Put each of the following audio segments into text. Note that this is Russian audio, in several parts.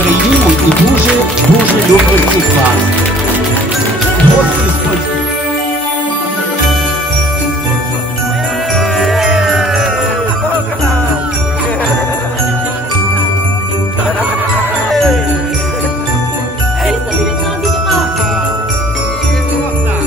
Україні і дуже дуже люблю всіх вас.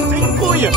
Dziękuję!